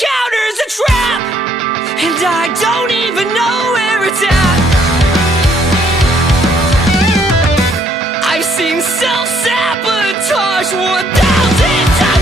encounter's a trap, and I don't even know where it's at. I've seen self sabotage 1,000 times.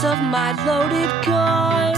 shots of my loaded gun.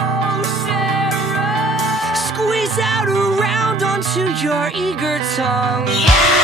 Oh, Sarah! Squeeze out around onto your eager tongue. Yeah!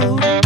road.